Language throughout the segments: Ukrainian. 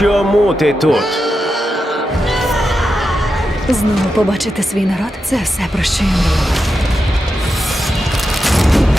Чому ти тут? Знову побачити свій народ це все про що я мріяла.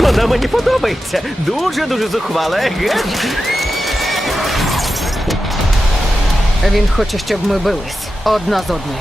Вона мені подобається. Дуже дуже зухвала, еге? Він хоче, щоб ми бились одна з одною.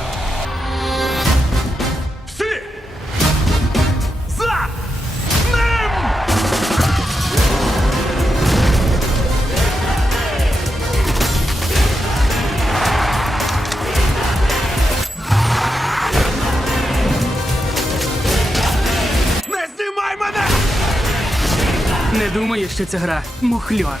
Не думаю, що ця гра мухльош.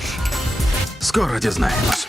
Скоро дізнаємось.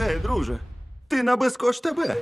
Гей, друже, ти на безкош тебе.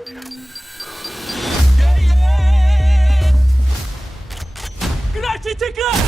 Краще тікай!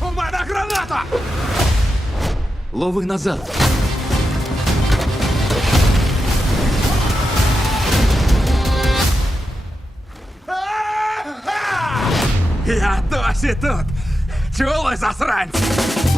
У мене граната! Лови назад. Я досі тут. Чули засранці?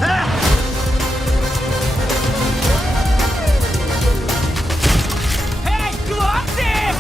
Е? Гей, хлопці!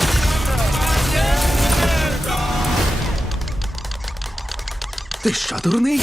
Ти що, дурний?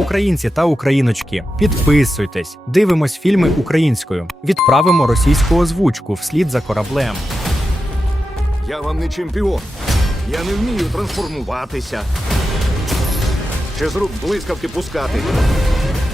Українці та україночки, підписуйтесь, дивимось фільми українською, відправимо російську озвучку вслід за кораблем. Я вам не чемпіон. Я не вмію трансформуватися. Чи з рук блискавки пускати.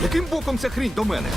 Яким боком ця хрінь до мене?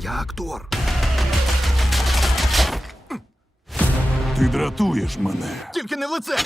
Я актор. Ти дратуєш мене. Тільки не в лице.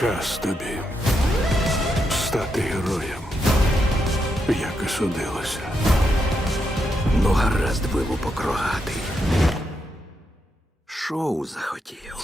Час тобі стати героєм, як і судилося. Ну, гаразд, вилупок рогатий. Шоу захотів.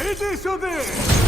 Іди сюди!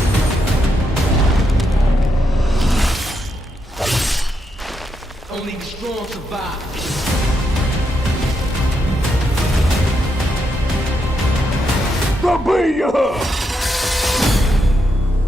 Добий його!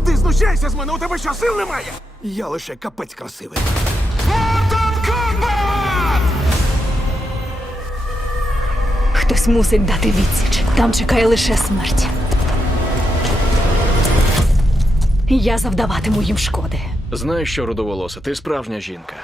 Ти знущайся з мене, у тебе що, сил немає? Я лише капець красивий. Хтось мусить дати відсіч. Там чекає лише смерть. Я завдаватиму їм шкоди. Знаєш що, рудоволоса, ти справжня жінка.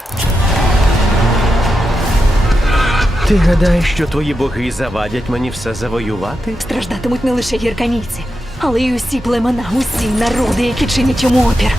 Ти гадаєш, що твої боги завадять мені все завоювати? Страждатимуть не лише гірканійці, але й усі племена, усі народи, які чинять йому опір.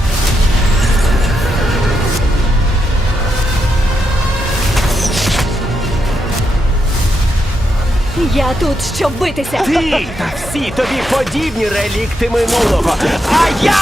Я тут, щоб битися. Ти та всі тобі подібні релікти минулого. А я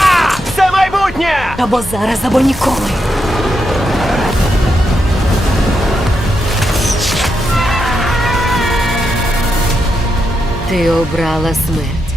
це майбутнє! Або зараз, або ніколи. Ти обрала смерть.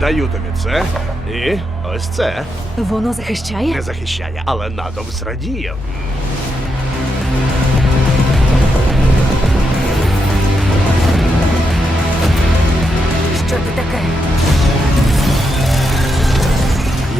Даю тобі це. І ось це. Воно захищає? Не захищає, але надом зрадіє. Що ти таке?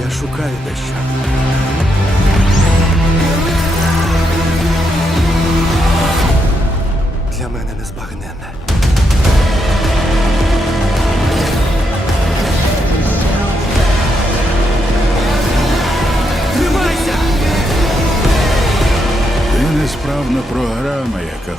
Я шукаю дещо.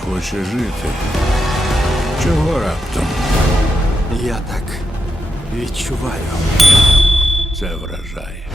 Хоче жити. Чого раптом? Я так відчуваю. Це вражає.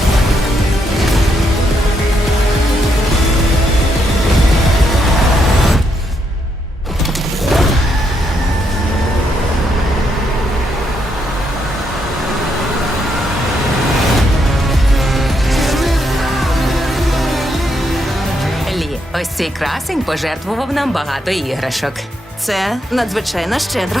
Ось цей красень пожертвував нам багато іграшок. Це надзвичайно щедро.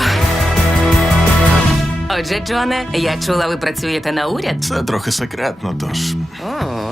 Отже, Джоне, я чула, ви працюєте на уряд. Це трохи секретно, тож.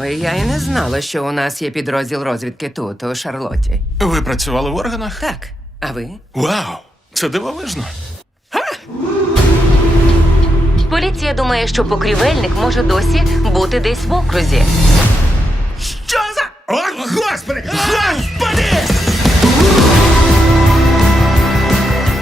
О, я і не знала, що у нас є підрозділ розвідки тут, у Шарлотті. Ви працювали в органах? Так, а ви? Вау! Це дивовижно. Поліція думає, що покрівельник може досі бути десь в окрузі. О, господи! Господи!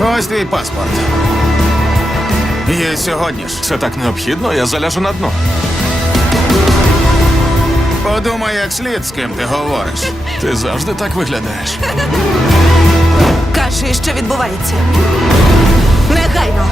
Ось твій паспорт. Є сьогодні ж. Це так необхідно, я заляжу на дно. Подумай, як слід, з ким ти говориш. Ти завжди так виглядаєш. Кажи, що відбувається. Негайно.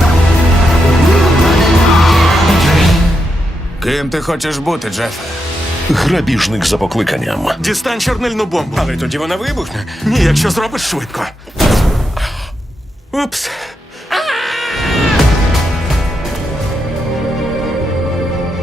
Ким ти хочеш бути, Джефе? Грабіжник за покликанням. Дістань чорнильну бомбу. Але тоді вона вибухне. Ні, якщо зробиш швидко. Упс.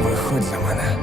Виходь за мене.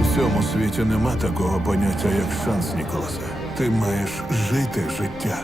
У цьому світі нема такого поняття, як шанс, Ніколасе. Ти маєш жити життя.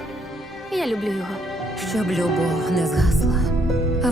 Я люблю його. Щоб любов не згасла,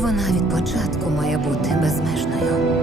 вона від початку має бути безмежною.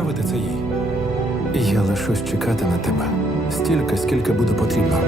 Відправити це їй. Я лишусь чекати на тебе. Стільки, скільки буде потрібно.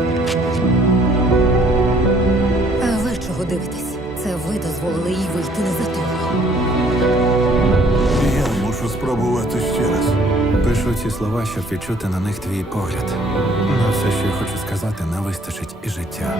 А ви чого дивитесь? Це ви дозволили їй вийти не за того. Я мушу спробувати ще раз. Пишу ці слова, щоб відчути на них твій погляд. На все, що я хочу сказати, не вистачить і життя.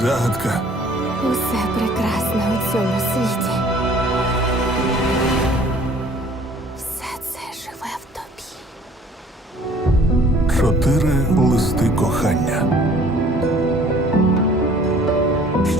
Загадка. Усе прекрасне у цьому світі. Все це живе в тобі. Чотири листи кохання.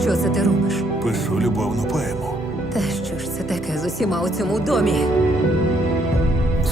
Що це ти робиш? Пишу любовну поему. Та що ж це таке з усіма у цьому домі?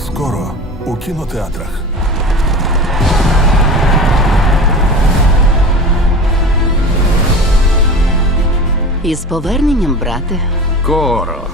Скоро у кінотеатрах. Із поверненням, брате. Коро.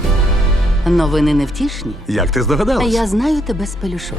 Новини невтішні. Як ти здогадалась? Я знаю тебе з пелюшок.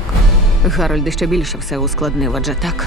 Гарольд ще більше все ускладнив, адже так.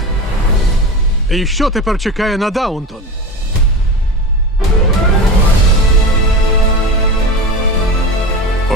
І що тепер чекає на Даунтон?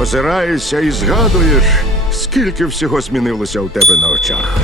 Озираєшся і згадуєш, скільки всього змінилося у тебе на очах.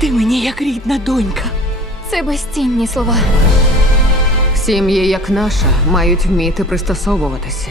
Ти мені як рідна донька. Це безцінні слова. Сім'ї, як наша, мають вміти пристосовуватися.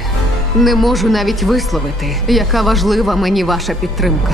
Не можу навіть висловити, яка важлива мені ваша підтримка.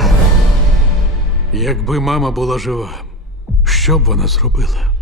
Якби мама була жива, що б вона зробила?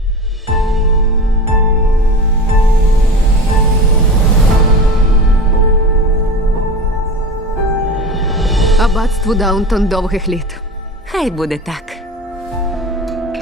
Аббатству Даунтон довгих літ. Хай буде так.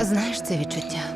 Знаєш це відчуття?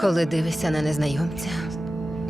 Коли дивишся на незнайомця,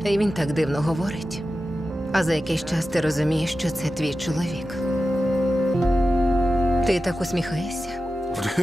і він так дивно говорить. А за якийсь час ти розумієш, що це твій чоловік. Ти так усміхаєшся?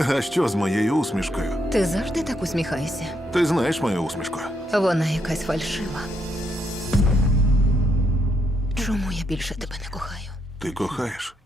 А що з моєю усмішкою? Ти завжди так усміхаєшся. Ти знаєш мою усмішку? Вона якась фальшива. Чому я більше тебе не кохаю? Ти кохаєш?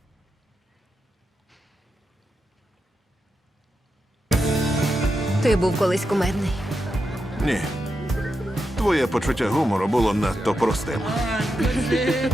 Ти був колись кумедний. Ні. Твоє почуття гумору було надто простим. Ти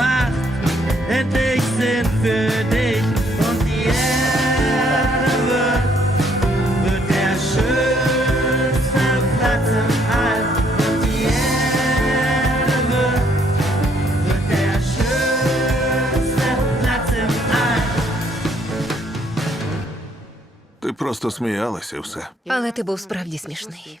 просто сміялася і все. Але ти був справді смішний.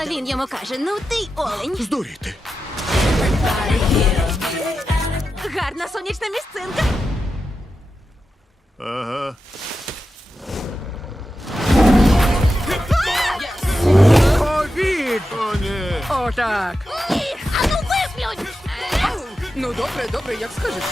А він йому каже: ну ти олень. Здуріти. Гарна сонячна місцинка. Ага. Отак! Ні, а ну Ну, добре, добре, як скажеш.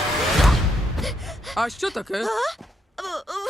А що таке?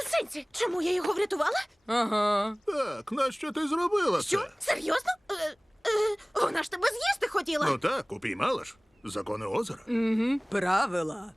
В сенсі, чому я його врятувала? Ага. Так, нащо ти зробила Що? Серйозно? Е, е, вона ж тебе з'їсти хотіла. Ну так, упіймала ж. Закони озера. Угу. Правила.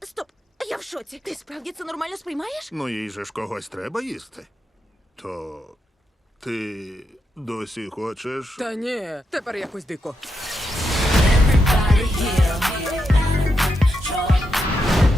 Стоп, я в шоці. Ти справді це нормально сприймаєш? Ну їй же ж когось треба їсти. То ти досі хочеш. Та ні, тепер якось дико.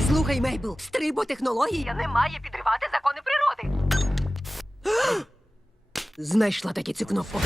Слухай, Мейбл, стриботехнологія не має підривати закони природи. Знайшла таки цю кнопку.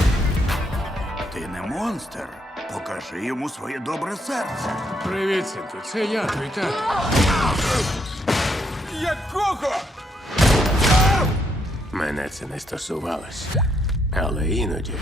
Ти не монстр. Покажи йому своє добре серце. Привіт, синку, це я, твій тато. Якого? Мене це не стосувалося. Але іноді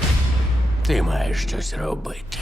ти маєш щось робити.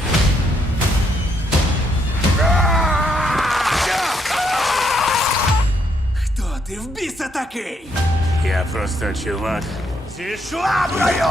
Хто ти в біса такий? Я просто чувак. Зі шваброю!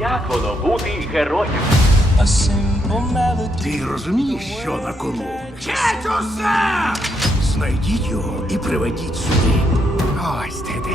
Як воно бути героєм? Ти розумієш, що на кону? Кетуса! Знайдіть його і приведіть сюди. Ось ти де.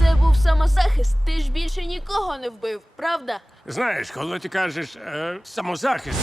Це був самозахист. Ти ж більше нікого не вбив, правда? Знаєш, коли ти кажеш е, самозахист.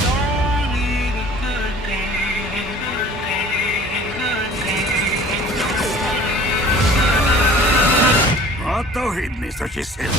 От огидний сочисин.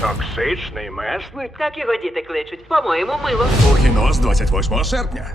Токсичний месник? Так його діти кличуть. По-моєму, мило. У кіно з 28 серпня.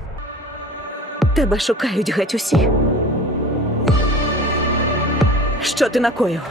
Тебе шукають геть усі. Що ти накоїв?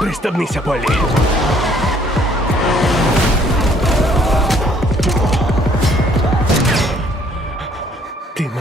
Пристебнися, Полі.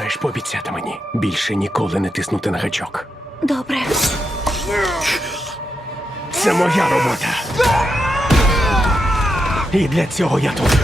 Маєш пообіцяти мені більше ніколи не тиснути на гачок. Добре. Це моя робота. І для цього я тут.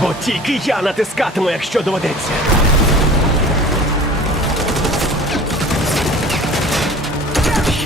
Бо тільки я натискатиму, якщо доведеться.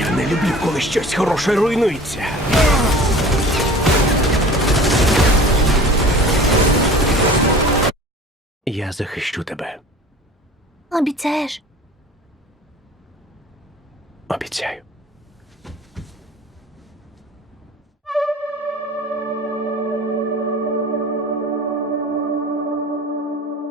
Я не люблю, коли щось хороше руйнується. Я захищу тебе. Обіцяєш? Обіцяю.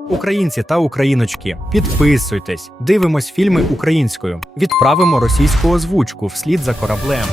Українці та україночки, підписуйтесь, дивимось фільми українською, відправимо російську озвучку вслід за кораблем.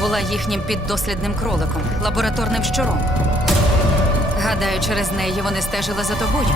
Була їхнім піддослідним кроликом, лабораторним щуром. Гадаю, через неї вони стежили за тобою.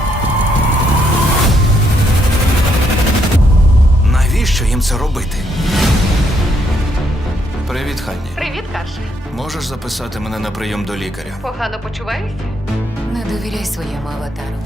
Навіщо їм це робити? Привіт, Ханні. Привіт, Карше. Можеш записати мене на прийом до лікаря? Погано почуваєшся? Не довіряй своєму аватару.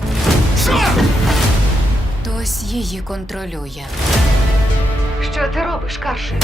Хтось її контролює. Що ти робиш, Карше?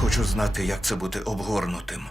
Хочу знати, як це бути обгорнутим.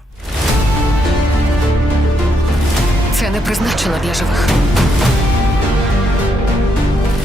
Це не призначено для живих.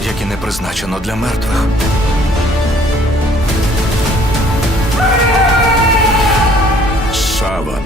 Як і не призначено для мертвих. Саван.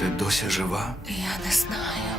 Ти досі жива? Я не знаю.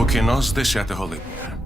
У кіно з 10 липня.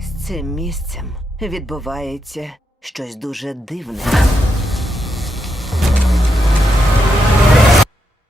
З цим місцем відбувається щось дуже дивне.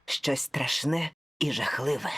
Щось страшне і жахливе.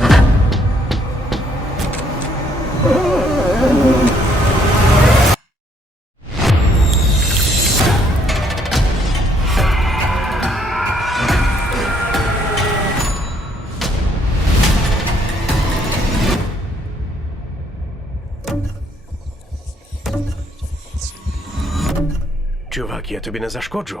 Чувак, я тобі не зашкоджу.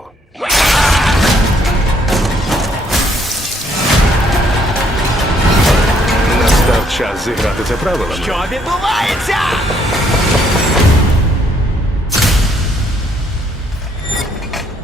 Настав Час зіграти це правилами. Що відбувається?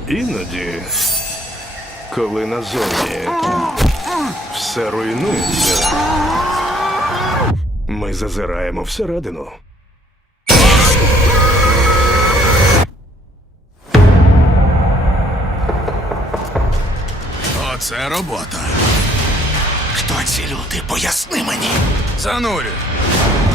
Іноді, коли назовні все руйнується, ми зазираємо всередину. Оце робота. Хто ці люди? Поясни мені. Занурю.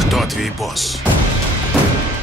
Хто твій бос?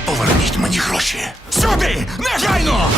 Поверніть мені гроші. Сюди! Негайно!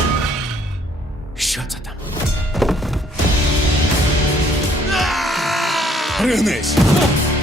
Що це там? Пригнись!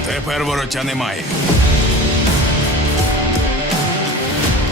Тепер вороття немає.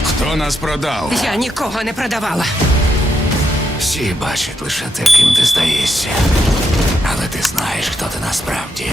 Хто нас продав? Я нікого не продавала. Всі бачать лише те, ким ти здаєшся. Але ти знаєш, хто ти насправді.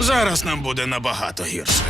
Зараз нам буде набагато гірше.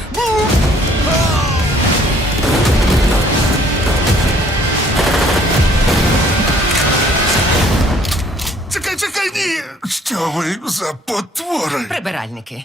Чекай, чекай, ні! Що ви за потвори? Прибиральники.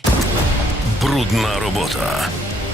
Брудна робота.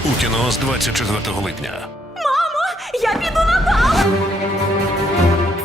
У кіно з 24 липня. Я піду!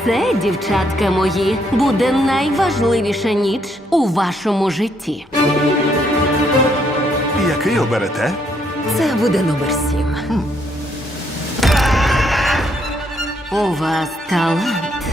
Це, дівчатка мої, буде найважливіша ніч у вашому житті. Який оберете? Це буде номер сім. У вас талант.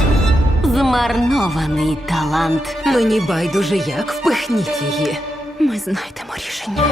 Змарнований талант. Мені байдуже як впихніть її. Ми знайдемо рішення.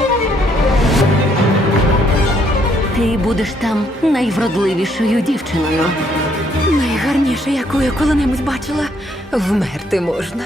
Ти будеш там найвродливішою дівчиною. Найгарніше, яку я коли-небудь бачила. Вмерти можна.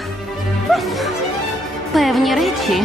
Певні речі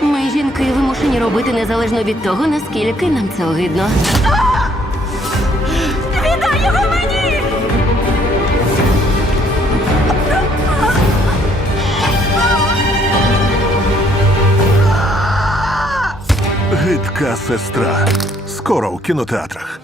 ми, жінки, вимушені робити незалежно від того, наскільки нам це огидно. Віддай його мені! Гидка сестра. Скоро в кінотеатрах.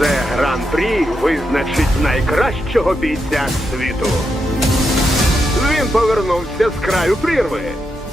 Це гран-прі визначить найкращого бійця світу. Він повернувся з краю прірви.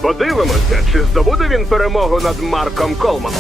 Подивимося, чи здобуде він перемогу над Марком Колманом.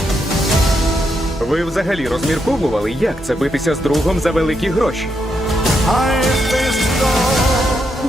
Ви взагалі розмірковували, як це битися з другом за великі гроші?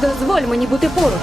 Дозволь мені бути поруч.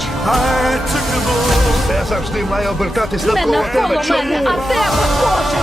Все завжди має обертатись Не навколо тебе. мене, а тебе, Боже!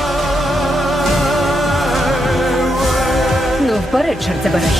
Ну, вперед, чорт забирай.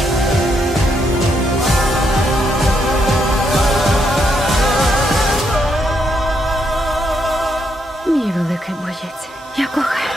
Мій великий боєць, я кохаю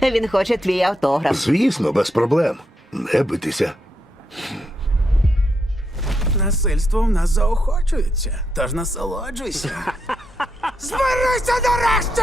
тебе. Він хоче твій автограф. Звісно, без проблем. Не битися. Насильство в нас заохочується, тож насолоджуйся. Зберися нарешті!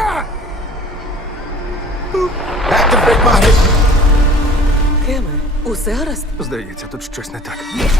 Кеме, усе гаразд? Здається, тут щось не так.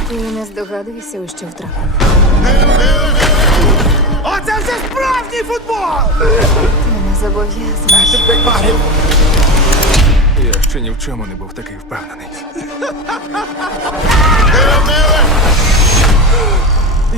Ти не здогадуєшся, у що втрапив. Оце вже справжній футбол! Ти не зобов'язаний. Я ще ні в чому не був такий впевнений.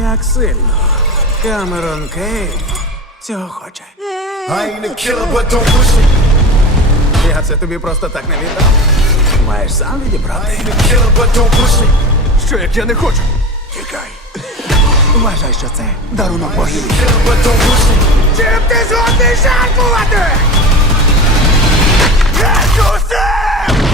Як сильно Камерон Кейн цього хоче. Я це тобі просто так не віддав. Маєш сам відібрати. Що як я не хочу? Тікай. Вважай, що це дарунок богів. Чим ти згодний жертвувати?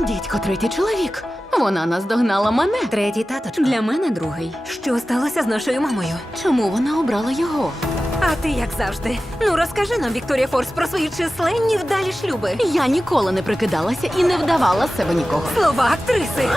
Дідько, третій чоловік. Вона наздогнала мене. Третій таточко. Для мене другий. Що сталося з нашою мамою? Чому вона обрала його? А ти як завжди. Ну розкажи нам, Вікторія Форс, про свої численні вдалі шлюби. Я ніколи не прикидалася і не вдавала з себе нікого. Слова актриси.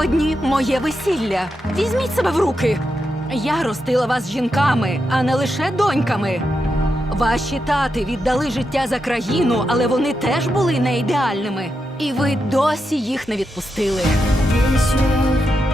Сьогодні моє весілля. Візьміть себе в руки. Я ростила вас жінками, а не лише доньками. Ваші тати віддали життя за країну, але вони теж були не ідеальними. І ви досі їх не відпустили.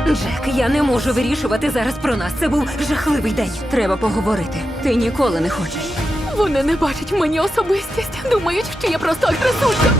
Джек, я не можу вирішувати зараз про нас. Це був жахливий день. Треба поговорити. Ти ніколи не хочеш. Вони не бачать в мені особистість. Думають, що я просто агресулька.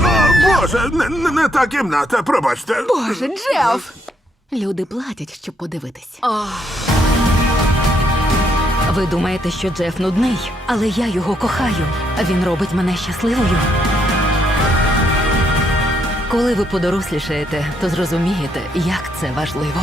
Боже, не, не та кімната, пробачте. Боже, Джеф! Люди платять, щоб подивитись. Ви думаєте, що Джеф нудний, але я його кохаю. Він робить мене щасливою. Коли ви подорослішаєте, то зрозумієте, як це важливо.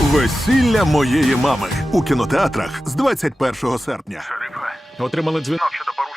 Весілля моєї мами у кінотеатрах з 21 серпня. Отримали дзвінок щодо порушення.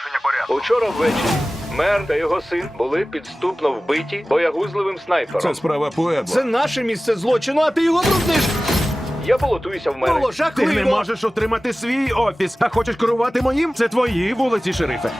Учора ввечері мер та його син були підступно вбиті боягузливим снайпером. Це справа Пуебло. Це наше місце злочину, а ти його брудниш. Я балотуюся в мери. Ти не можеш отримати свій офіс, а хочеш керувати моїм? Це твої вулиці, шерифе.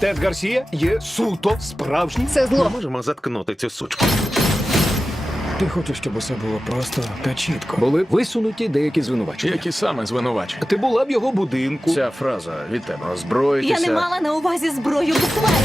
Тед Гарсія є суто справжній. Це зло. Можемо заткнути цю сучку. Ти хочеш, щоб усе було просто та чітко. Були висунуті деякі звинувачення. Які саме звинувачення? Ти була в його будинку. Ця фраза від тебе озброїтися. Я не мала на увазі зброю буквально.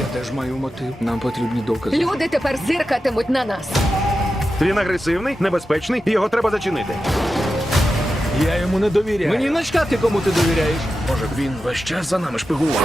Я теж маю мотив. Нам потрібні докази. Люди тепер зиркатимуть на нас. Він агресивний, небезпечний, і його треба зачинити. Я йому не довіряю. Мені начкати, кому ти довіряєш. Може б він весь час за нами шпигував.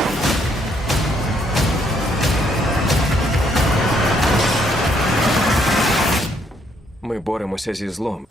Боремося зі злом.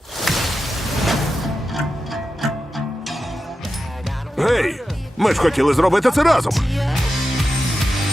Гей, ми ж хотіли зробити це разом.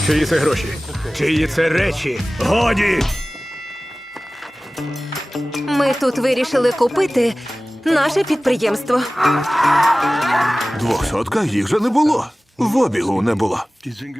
Чиї це гроші? Чиї це речі? Годі! Ми тут вирішили купити наше підприємство. Двохсотка їх же не було. В обігу не було.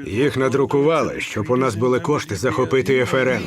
Їх надрукували, щоб у нас були кошти захопити ФРН.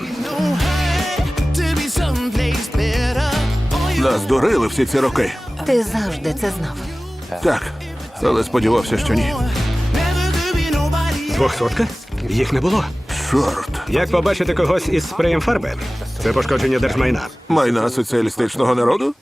Нас дурили всі ці роки. Ти завжди це знав. Так, але сподівався, що ні. Двохсотка? Їх не було. Чорт. Як побачити когось із спреєм фарби? Це пошкодження держмайна. Майна соціалістичного народу?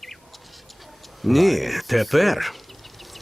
Ні, тепер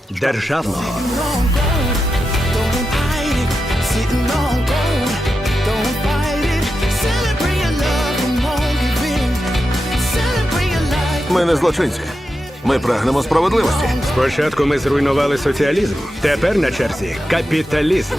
державного. Ми не злочинці. Ми прагнемо справедливості. Спочатку ми зруйнували соціалізм. Тепер на черзі капіталізм.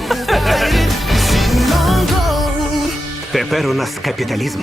Тепер у нас капіталізм.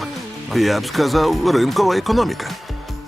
Я б сказав, ринкова економіка.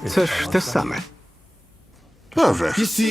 Це ж те саме. А вже ж.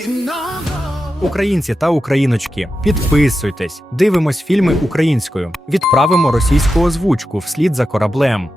Українці та україночки, підписуйтесь, дивимось фільми українською, відправимо російську озвучку вслід за кораблем.